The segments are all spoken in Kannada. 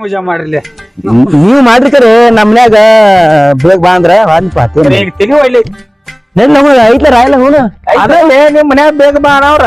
ಮುಜಾ ಮಾಡ್ರಿ ನೀವ್ ಮಾಡ್ರಿ ಕರೆ ನಮ್ನ್ಯಾಗ ಬೇಗ ಬಾ ಅಂದ್ರ ವಾದ್ಪ ಈಗ ತೆಗಿ ಒಳ್ಳೆ. ನೆನ್ ನಮಗ ಐತ್ಲ ರಾಯಲ್ಲ ಹೂನು ಅದಲ್ಲೇ ನಿಮ್ ಮನ್ಯಾಗ ಬೇಗ ಬಾ ಅನ್ನವ್ರ.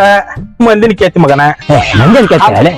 ಮಂದಿನ ಕೇತಿ ಮಗನ. ಕೆಟ್ಟ ಅಲೆ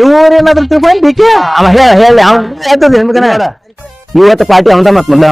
ಇವ್ರ ಏನಾದ್ರು ತಿಳ್ಕೊಂಡ್ ಡಿಕೆ ಅವ ಹೇಳ ಹೇಳಿ ಅವ್ನ ಹೇಳ್ತದ ಇವತ್ತು ಇವತ್ತ ಪಾರ್ಟಿ ಅವಂದ ಮತ್ ಮುಂದೆ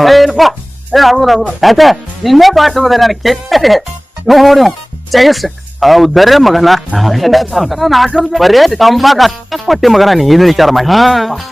ಆತ ನಿನ್ನೆ ಪಾರ್ಟಿ ಹೋದ ನನಗೆ ನೋಡಿ ಚೈಸ್. ಹೌದರೇ ಮಗನ? ಬರೇ ತಂಬಾಕ ಕೊಟ್ಟಿ ಮಗನ ನೀ ಇದು ವಿಚಾರ ಮಾಡಿ. ಹಾ.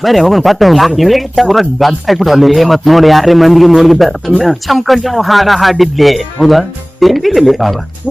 ಬರ್ರಿ ಹೋಗೋಣ ಪತ್ತ. ಪೂರ ಗಡ್ಸ್ ಹಾಕ್ಬಿಟ್ಟು ಅಲ್ಲಿ. ಏ ಮತ್ ನೋಡಿ ಯಾರೇ ಮಂದಿಗೆ ನೋಡಿದ ಚಮ್ಕಂಡ್ ಹಾಡ ಹಾಡಿದ್ಲಿ. ಹೌದಾ?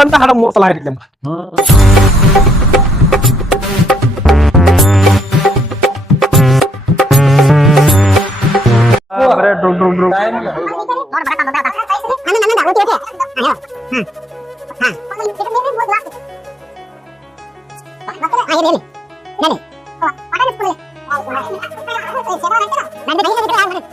ಒಂದ್ ಹಾಡ ಮೂರ್ ಸಲ ಹಾಡಿದ್ಲಿ ಬರೇ ಡ್ರುಗ್ ಡ್ರುಗ್ ಡ್ರುಗ್.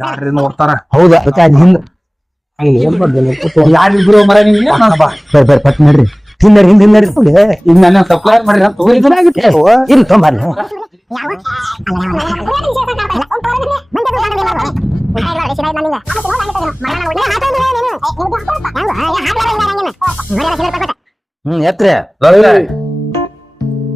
ಯಾರ್ರಿ ನೋಡ್ತಾರ ಹೌದಾ. ಹಿಂದ. ಯಾರಿಬ್ರು ಮರ ನಿಮ್ಗೆ? ಬರ್ರಿ ಬರ್ರಿ ಪಟ್ ನಡ್ರಿ. ಹಿಂದರಿ ಹಿಂದ ಹಿಂದರಿ ಈಗ ನನ್ನ ಸಪ್ಲೈರ್ ಮಾಡಿ ಇಲ್ಲಿ ತೊಂಬರ್ರಿ ಹ್ಮ್ ಎತ್ರಿ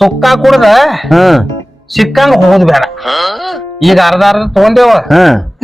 ಸುಕ್ಕ ಕುಡ್ದ ಹ್ಮ್ ಸಿಕ್ಕಂಗ ಹೋಗುದ್ ಬೇಡ. ಈಗ ಅರ್ಧ ಅರ್ಧ ತಗೊಂಡೇವ.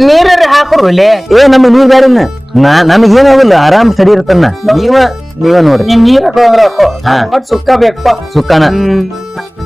ನೀರ ನೀರೇ ಹಾಕೊಡು ಇಲ್ಲಿ ಏ ನಮ್ಮ ನೀರ್ ಬೇಡ ನಾ ನಮಗ್ ಏನಾಗಲ್ಲ ಆರಾಮ್ ಸರಿ ಇರ್ತನ ನೀವ ನೀವ ನೋಡ್ರಿ. ನೀನ್ ನೀರ್ ಹಾಕೊಂಡ್ರ ಹಾಕೋ. ಸುಕ್ಕ ಬೇಕಪ್ಪ ಸುಕ್ಕನ.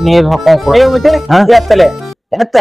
ನೀರ್ ಹಾಕೊಂಡ್ ಕೊಡು. ಹಾ? ಎತ್ತಲೆ ಎತ್ತ?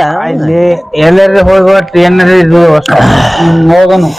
ಎಲ್ಲರ ಹೋಗುವ ಟ್ರೈನ್ ಇದು ಹೋಗೋನು.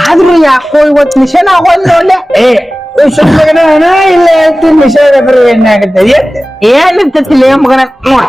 ಆದ್ರೂ ಯಾಕೋ ಇವತ್ತು ಮಿಷನ್ ಆಗೋಲ್ಲ ಒಳ್ಳೆ ಏ ಇಲ್ಲ ಹೇಳ್ತಿ ಮಿಷನ್ ಬೇಕಾದ್ರೆ ಏನಾಗುತ್ತೆ ಆಗುತ್ತೆ ಲೇ ಮಗನ ನೋಡ.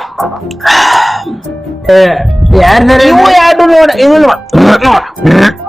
ಯಾರ್ದಾರ ಇವು ಯಾರು ನೋಡ ಇದು ನೋಡ ನೋಡ.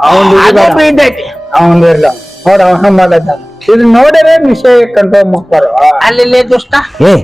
ಅವನು ಇದ್ದೈತಿ ಅವನು ಇಲ್ಲ ನೋಡ ಅವನ ಮಾಡದ ಇದು ನೋಡಿದ್ರೆ ಮಿಷನ್ ಕಂಟ್ರೋಲ್ ಮಾಡ್ತಾರ ಅಲ್ಲಿ ದೋಸ್ತ? ಏ.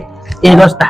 ಏ ದೋಸ್ತ.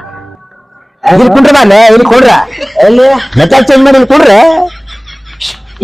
ಇಲ್ಲಿ ಕುಂಡ್ರ ಬಾಲೆ ಇಲ್ಲಿ ಕೊಡ್ರ. ಎಲ್ಲಿ? ಮೆಟಲ್ ಚೇಂಜ್ ಮಾಡಿ ಇಲ್ಲಿ ಕೊಡ್ರೆ.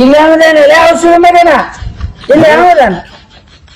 ಇಲ್ಲಿ ಅಂದ್ರೆ ಯಾವ ಇಲ್ಲಿ ಯಾವ್ದಾನ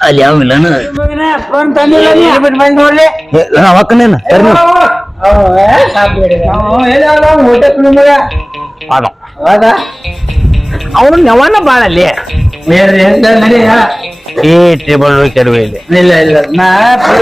ಅಲ್ಲಿ ಯಾವ ಇಲ್ಲನ ಫೋನ್ ತಂದಿಲ್ಲ ನೀ ಬಿಟ್ಟು ಬಂದ್ ನೋಡ್ಲಿ ನಾವ್ ಅಕ್ಕನೇನ ಸರಿ ಅವನು ನವನ ಬಾಳಲ್ಲಿ ಈ ಟೇಬಲ್ ಕೆಡವೆ ಇಲ್ಲಿ ಇಲ್ಲ ಇಲ್ಲ ನಾ ಫುಲ್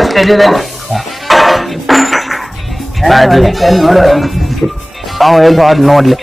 ಅವ ಎಲ್ಲಿ ನೋಡ್ಲಿ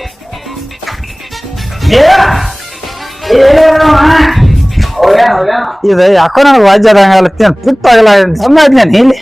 ಇದು ಯಾಕೋ ನನಗೆ ವಾಜ್ಯದಂಗಲತ್ತೀನಿ ಪುಟ್ಟ ಆಗಲ್ಲ ಸಣ್ಣ ಆದ್ನೇನು ಇಲ್ಲಿ.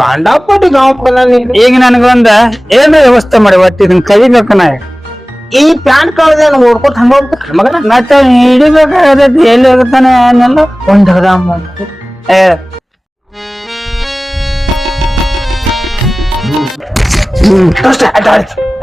ಗಂಡಪಟ್ಟು ಈಗ ನನಗೊಂದ ಏನು ವ್ಯವಸ್ಥೆ ಮಾಡಿ ಒಟ್ಟು ಇದನ್ನ ಕಲಿಬೇಕು ನಾ ಈ ಪ್ಯಾಂಟ್ ಕಳ್ದೆ ಓಡ್ಕೊತ ಹಂಗ ಹೋಗ್ಬೇಕು ಮಗನ? ಮತ್ತೆ ಹಿಡಿಬೇಕಾಗತೈತಿ ಎಲ್ಲಿ ಹೋಗುತ್ತಾನೆ ಅನ್ನೆಲ್ಲ ಒಂದ್ ಏ.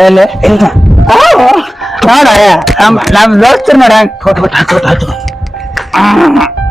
ಎಲ್ಲ? ಇಲ್ಲ ನೋಡ ನಮ್ ನಮ್ ದೋಸ್ತರು ನೋಡ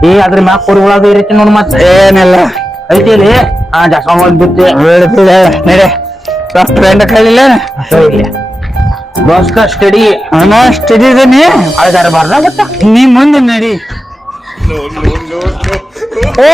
ಏ ಅದ್ರ ಮ್ಯಾಗ ಕೊಡುಗಳಾಗ ಇರೈತಿ ನೋಡ್ ಮತ್ತೆ ಏನಿಲ್ಲ ಐತಿ ಇಲ್ಲಿ ಹಾ ಜಾಸ್ತಿ ಹೋದ್ ಬಿದ್ದೆ ಹೇಳ್ತಿಲ್ಲ ನಡೆ ಫ್ರೆಂಡ್ ಕಳಿಲ್ಲ ದೋಸ್ತ ಸ್ಟಡಿ ಅಣ್ಣ ಸ್ಟಿದ್ದೀನಿ ಅಳ್ದಾರ ಬಾರ್ದ ಗೊತ್ತಾ ನೀ ಮುಂದೆ ನಡಿ ಏ,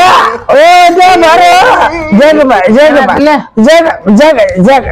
ಏ, ಜಯ ಬಾರೋ. ಜಗ ಬಾ, ಜಗ ಬಾ. ಜಗ, ಜಗ, ಜಗ.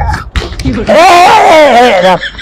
ಏ, ಏ, ಏ, ಏ, ರ. ಹ್ಮ್,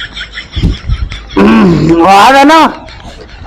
ಹೋದನು?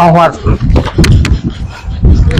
ಅವ ಹೋದ.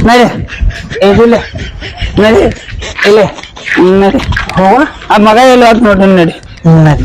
ನಡಿ. ಇದಿಲ್ಲ ನಡಿ. ಇಲ್ಲಿ. ನಡಿ. ಹೋಗೋಣ? ಆ ಮಗ ಎಲ್ಲಿ ಹೋದ್ ನೋಡಿ. ನಡಿ. ನಡಿ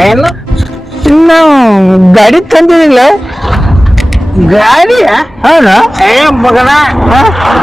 ಏನು? ಇನ್ನು ಗಾಡಿ ತಂದಿದಿಲ್ಲ ಗಾಡಿ ಹೌದಾ? ಏ ಮಗನ.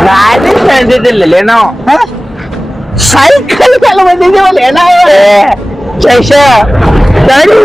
ಗಾಡಿ ತಂದಿದ್ದಿಲ್ಲ ನಾವು. ಸೈಕಲ್ ಕೆಲ ಬಂದಿದ್ದೀವಲ್ಲ ಏನೋ ಶೇಷ ಗಾಡಿ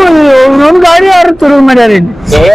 ಒಂದೊಂದು ಗಾಡಿ ಯಾರು ತುರು ಮಾಡ್ಯಾರ ಏ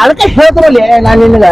ಅದಕ್ಕೆ ಹೇಳ್ತಾರಲ್ಲಿ ನಾನು ನಿನಗ.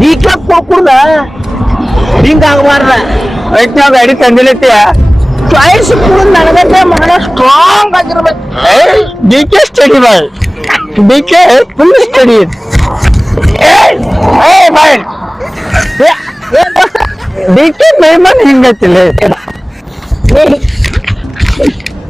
ಡಿಕ್ಯಾಪ್ ಕುಡ್ದ ಹಿಂಗ ಆಗಬಾರ್ದ. ಒಟ್ಟು ನಾವು ಗಾಡಿ ತಂದಿಲತ್ತೀಯ ಚಾಯ್ಸ್ ಕುಡಿದ್ ನನಗಂತೆ ಮಗನ ಸ್ಟ್ರಾಂಗ್ ಆಗಿರ್ಬೇಕು. D K steady boy D K full steady D K ಮೇಮನ್ ಹಿಂಗತ್ತಿಲ್ಲ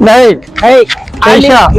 ನೈ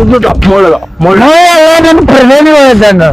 ಇದು ಮುಳ್ಳು ಮುಳ್ಳು ಪ್ರಧಾನಿ ಇದ್ದಂಗ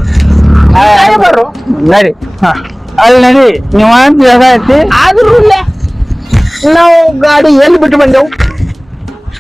ಬರು ನಡಿ. ಅಲ್ಲಿ ನಡಿ. ನೀವಂತ ಜಾಗ ಐತಿ? ಆದ್ರೂ ನಾವು ಗಾಡಿ ಎಲ್ಲಿ ಬಿಟ್ಟು ಬಂದೆವು?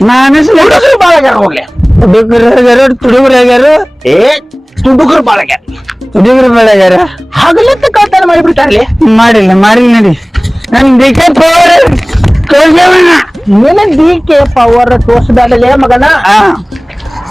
ನಾನು ಹುಡುಗರು ಬಾಳಗ್ಯಾರ ಹೋಗ್ಲಿ. ಹುಡುಗರು ಆಗ್ಯಾರ ತುಡುಗರು ಆಗ್ಯಾರ? ಏ ತುಡುಗರು ಬಾಳಗ್ಯಾರ. ಹುಡುಗರು ಬಾಳಗ್ಯಾರ? ಹಗಲತ್ತ ಮಾಡಿ ಮಾಡಿಬಿಡ್ತಾರಲಿ. ಮಾಡಿಲ್ಲ ಮಾಡಿಲ್ಲ ನಡಿ. ನನ್ ದಿಕ್ಕ ಪವರ್ ನಿನ್ನ ಡಿ ಕೆ ಪವರ್ ತೋರ್ಸ್ಬೇಡಲೇ ಮಗನ?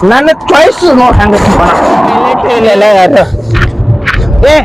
ನನ್ನ ಚಾಯ್ಸ್ ನೋಡ್ ಹಂಗ ಇಲ್ಲ ಯಾರು ಏ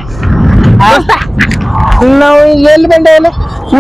ನಾವು ಎಲ್ಲಿ ಬಂದೇವಲ್ಲ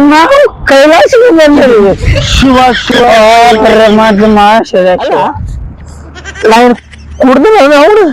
ನಾವು ಬಂದಿದ್ದೀವಿ ಶಿವ ಶಿವ ಪರಮಾತ್ಮ ಶಿವ ಅಲ್ಲ? ನಾವು ಕುಡ್ದು ಅವನು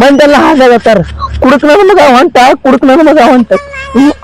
ಬಂದೆಲ್ಲ ಹಾಗಾಗತ್ತಾರ ಕುಡುಕ್ ನನ್ನ ಮಗ ಹೊಂಟ ಕುಡುಕ್ ನನ್ನ ಮಗ ಹೊಂಟ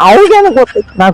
ಅವ್ರಿಗೇನ ಗೊತ್ತೈತಿ? ನಾ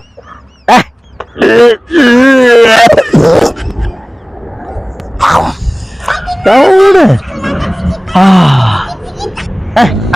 ಹೌದು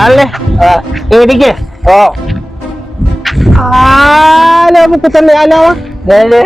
ಅಲ್ಲೇ ಏಡಿಗೆ ಓ ಆಲೆ ಮುಕ್ಕುತ್ತಲ್ಲ ಅಲ್ಲ ಅವ ಹೇಳಿ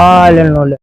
ಆಲೆ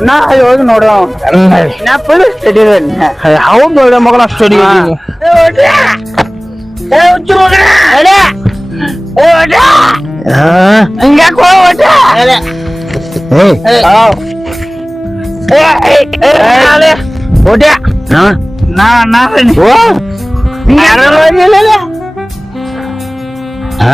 ನಾ ಹೋಗಿ ನೋಡ ನಾ ಫುಲ್ ಸ್ಟಡಿ ಹೌದು ನೋಡ ಮಗನ ಸ್ಟಡಿ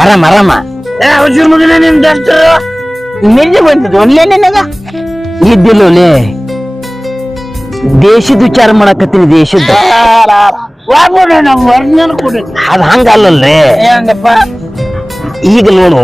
ಆರಾಮ ಆರಾಮ. ಡಾಕ್ಟರ್ ಮಿರ್ಜಿ ಬಂದಿದ್ದು ಒನ್ಲೇ ನಿನಗ? ಇದ್ದಿಲ್ಲೋಲೆ. ದೇಶದ ವಿಚಾರ ಮಾಡಕತ್ತೀನಿ ದೇಶದ ಅದ್ ಹಂಗಲ್ಲಲ್ರಿ ಈಗ ನೋಡು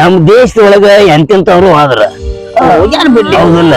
ನಮ್ ದೇಶದೊಳಗ ಎಂತೆಂತವ್ರು ಆದ್ರ. ಹೌದಲ್ಲ.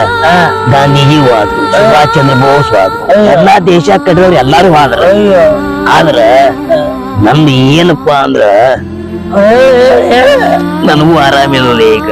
ಗಾಂಧೀಜಿ ಹೋದ್ರು ಸುಭಾಷ್ ಚಂದ್ರ ಬೋಸ್ ಹೋದ್ರು. ಎಲ್ಲಾ ದೇಶ ಕಟ್ಟದವ್ರು ಎಲ್ಲಾರು ಹೋದ್ರ ಆದ್ರ ನಮ್ದು ಏನಪ್ಪಾ ಅಂದ್ರ ನನಗೂ ಆರಾಮಿಲ್ಲ ಈಗ.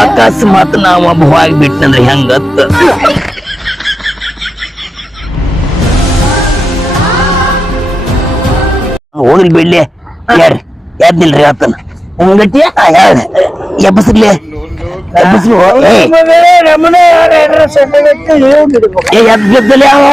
ಅಕಸ್ಮಾತ್ ನಾವ್ ಒಬ್ಬ ಹೋಗ್ಬಿಟ್ನಂದ್ರೆ ಹೆಂಗತ್ತ? ಹೋಗ್ಲಿ ಬಿಡ್ಲಿ. ಯಾರ? ಎದ್ದಿಲ್ರಿ ಆತನ? ಹಂಗಟ್ಟಿ ಎಬ್ಬಸ್ಲಿ ಎಬ್ಬಸ್ಲು ಏ ಏ ಎದ್ ಗೆದ್ದಲೆ ಅವ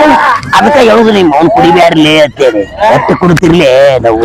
ಅದಕ್ಕ ಹೇಳುದು ನಿಮ್ಮ ಅವ್ನು ಕುಡಿಬ್ಯಾರ್ಲಿ ಅಂತೇಳಿ ಎತ್ತ ಕುಡ್ತಿರ್ಲಿ ನಾವು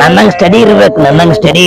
ನನ್ನಂಗ್ ಸ್ಟಡಿ ಇರ್ಬೇಕು ನನ್ನಂಗ್ ಸ್ಟಡಿ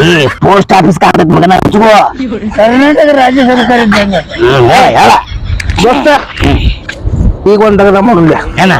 ಈ ಪೋಸ್ಟ್ ಆಫೀಸ್ ಕಾಗದ ಮಗನ ಹಚ್ಕೋ ಕರ್ನಾಟಕ ರಾಜ್ಯ ಸರ್ಕಾರ ಇದ್ದಂಗೆ ಹ್ಮ್ ಹೇಳ ಹೇಳ ದೋಸ್ತ ಈಗ ಒಂದು ತಗದ ಮಾಡೋಣ ಏನ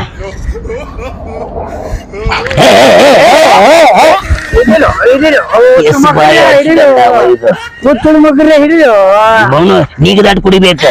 ನೀಗ ದಾಟ್ ಕುಡಿಬೇಕು.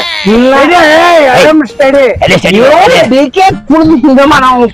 ಬೇಕೇ ಕುಡ್ದು ನಾವು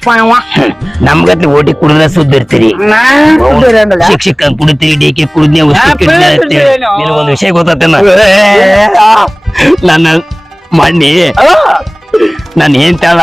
ನಮ್ಗತ್ಲಿ ಓಟಿ ಕುಡಿದ್ರೆ ಸುದ್ದ ಇರ್ತೀರಿ ನಾನ್ ಕುಡ್ದಿರಲ್ಲ. ಶಿಕ್ಷಕ ಕುಡಿತೀರಿ ಡಿಕೆ ಕುಡಿದ್ನೆ ಒಂದು ವಿಷಯ ಗೊತ್ತಾತೇನ? ನನ್ನ ಮಣ್ಣಿ. ನಾನು ಹೇಳ್ತಾಳ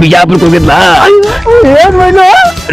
ಬಿಜಾಪುರಕ್ಕೆ ಹೋಗಿದ್ಲ? ಏನ್ ಮಾಡು?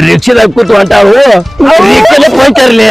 ರಿಕ್ಷಾದಾಗ ಕೂತು ಹೊಂಟಾವು ರಿಕ್ಷಾದ ಹೋಯ್ತಾರಲಿ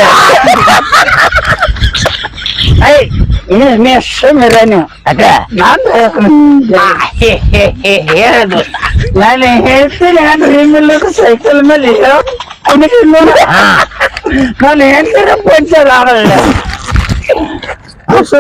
ಅಕ್ಕ ನಾನು? ನಾನು ಹೇಳ್ತೀನಿ. ನಾನು ಹಿಂಗಿಲ್ಲದ ಸೈಕಲ್ ಮೇಲೆ ಅವನಿಗೆ ನಾನು ಹೇಳ್ತೀನಿ ಪಂಚರ್ ಆಗಲ್ಲ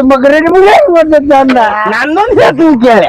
ಮಗರೇ ನಿಮಗೆ ಹೆಂಗ್ ಬಂದದ್ದು ಅಂದ ನನ್ನೊಂದು ಹೇಳ್ತೀನಿ ಕೇಳಿ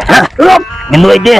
ನಿಂದು ಐತಿ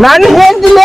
ನಾನು ಹೇಳ್ತಿಲ್ಲ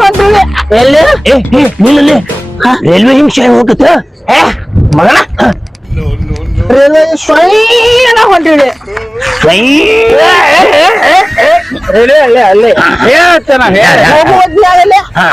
ಹೊಂಟಿದೆ ಎಲ್ಲಿ ನಿಲ್ಲಲ್ಲಿ ರೈಲ್ವೆ ಹಿಂಸೆ ಹೋಗತ್ತ ಏ ಮಗನ ರೈಲ್ವೆ ಸ್ವೈನ ಹೊಂಟಿದೆ ರೈಲ್ವೆ ಅಲ್ಲೇ ಅಲ್ಲೇ ಹೇಳ್ತಾನ ಹೋಗುವದ್ನಾಳಲ್ಲೇ ಹಾ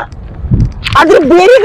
ಅದ್ರ ಬೇರೆ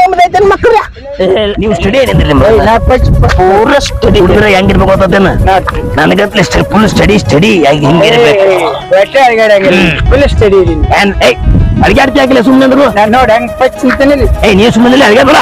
ನಿಮ್ದು ಐತೆ ಮಕ್ಕಳ? ನೀವು ಸ್ಟಡಿ ಏನಿದ್ರಿ ನಿಮ್ದು? ಪೂರ ಸ್ಟಡಿ. ಹುಡುಗರ ಹೆಂಗಿರ್ಬೇಕು ಗೊತ್ತೇನ ನನಗತ್ಲೆ ಫುಲ್ ಸ್ಟಡಿ ಸ್ಟಡಿ ಹಿಂಗಿರ್ಬೇಕು ಫುಲ್ ಸ್ಟಡಿ ಅಡಿಗೆ ಹಾಕಿಲ್ಲ ಸುಮ್ಮನೆ ಅಂದ್ರು? ನೋಡಿ ಹೆಂಗ್ ಪಚ್ ನಿಂತಾನೆ ಏ ಸುಮ್ಮನೆ ಅಡಿಗೆ ಬೇಡ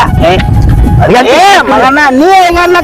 ಅಡಿಗೆ ಏ ಮಗನ ನೀ ಹೆಂಗನ್ನ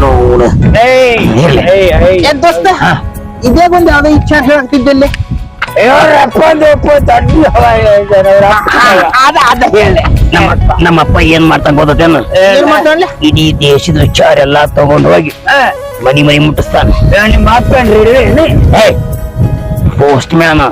ನೋಡು. ಏ ದೋಸ್ತ. ಇದೇ ಬಂದು ಯಾವ್ದೋ ಇಚ್ಛಾ ಹೇಳ್ತಿದ್ದಲ್ಲಿ ನಮ್ಮಪ್ಪ ಏನ್ ಮಾಡ್ತಾನ ಗೊತ್ತೇನು? ಇಡೀ ದೇಶದ ವಿಚಾರ ಎಲ್ಲಾ ತಗೊಂಡು ಹೋಗಿ ಮನಿ ಮನಿ ಮುಟ್ಟಿಸ್ತಾನೆ. ನಿಮ್ಮ ಪೋಸ್ಟ್ ಮ್ಯಾನ್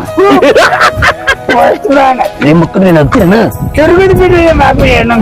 ನಿಮ್ಮ ಮ್ಯಾನ್ ನಿಮ್ ಮಕ್ಕಳು ನೀನ್ ಹತ್ತಿರನ ತಿರುಗಿದ್ ಬಿಡ್ರಿ ನಿಮ್ಮ ಅಪ್ಪ ಏನೋ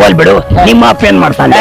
ಹೋಲ್ ಬಿಡು. ನಿಮ್ಮ ಅಪ್ಪ ಏನ್ ಮಾಡ್ತಾನೆ?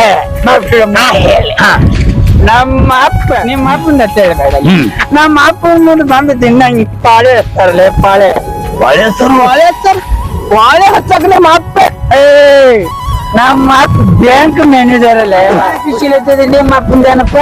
ನಮ್ಮ ಅಪ್ಪ ನಿಮ್ಮ ಅಪ್ಪನ ಹೇಳ್ಬೇಡ ಹ್ಮ್. ನಮ್ಮ ಅಪ್ಪ ಮುಂದೆ ಬಂದು ತಿನ್ನಂಗ್ ಪಾಳೆ ಹಚ್ತಾರಲ್ಲ ಪಾಳೆ. ಪಾಳೆ ಸರ್ ಪಾಳೆ ಹಚ್ತಾರ ಪಾಳೆ ಹಚ್ಚಕ್ ನಮ್ಮ ಅಪ್ಪ ಏ ನಮ್ಮ ಅಪ್ಪ ಬ್ಯಾಂಕ್ ಮ್ಯಾನೇಜರ್ ಅಲ್ಲ. ನಿಮ್ಮ ಅಪ್ಪನ ಏನಪ್ಪ?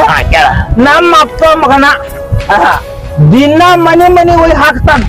ನಮ್ಮ ಅಪ್ಪ ಮಗನ. ದಿನ ಮನೆ ಮನೆ ಹೋಗಿ ಹಾಕ್ತಾನ.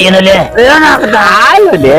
ಏನಲ್ಲೇ? ಏನ್ ಹಾಕ್ತಾನ ಹಾಲಲ್ಲಿ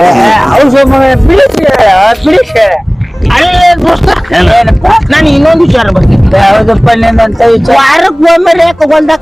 ಔಷಧ ಬಿಡಿಸಿ ಬಿಡಿಸಿ ಅಲ್ಲೇ ದೋಸ್ತ. ಏನು? ಏನಪ್ಪ? ನಾನು ಇನ್ನೊಂದು ವಿಚಾರ ಬರ್ತೀನಿ ಯಾವ್ದಪ್ಪ ನಿಂದಂತ ವಿಚಾರ? ವಾರಕ್ಕೆ ಒಮ್ಮೆ ರೇಖ ಹೊಲ್ದಾಗ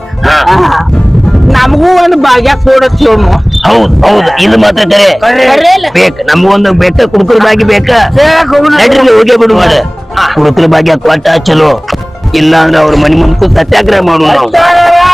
ನಮಗೂ ಒಂದು ಭಾಗ್ಯ ಕೊಡತ್ ಇವನು ಹೌದು ಹೌದು. ಇದು ಮಾತ್ರ ಕರೆ. ಬೇಕ ನಮ್ಗೊಂದು ಬೇಕ ಕುಡುಕರ ಭಾಗ್ಯ ಬೇಕ? ನಡ್ರಿ ಹೋಗಿ ಬಿಡು ಮಾಡ ಕುಡುಕರ ಭಾಗ್ಯ ಕೊಟ್ಟ ಚಲೋ. ಇಲ್ಲ ಅಂದ್ರೆ ಅವ್ರ ಮನಿ ಮುಂದಕ್ಕೂ ಸತ್ಯಾಗ್ರಹ ಮಾಡೋಣ ನಾವು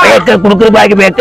ಬೇಕ? ಕುಡುಕರ ಬಾಗಿ ಬೇಕ?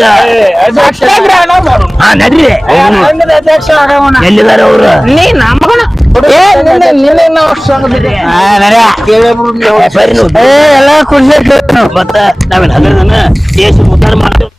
ಹಾ ನಡ್ರಿ. ಎಲ್ಲಿದಾರ ಅವ್ರು? ನೀ. ಎಲ್ಲ ಮತ್ತ ನಾವೇನ್ ಹಗರದನ್ನ ದೇಶ ಉದ್ದಾರ ಮಾಡ್ತೇವೆ.